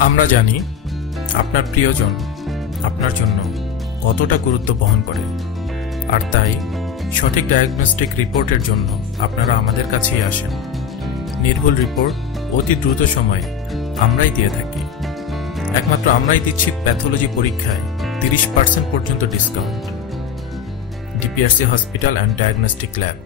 আমরা জানি আপনার প্রিয়জন আপনার জন্য কতটা গুরুত্ব বহন করে। আর তাই সঠিক ডায়াগনস্টিক রিপোর্টের জন্য আপনারা আমাদের কাছেই আসেন। নির্ভুল রিপোর্ট অতি দ্রুত সময়ে আমরাই দিয়ে থাকি। একমাত্র আমরাই দিচ্ছি প্যাথোলজি পরীক্ষায় তিরিশ পার্সেন্ট পর্যন্ত discount. DPRC hospital and diagnostic lab.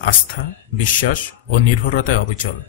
আস্থা, বিশ্বাস ও নির্ভরতায় অবিচল।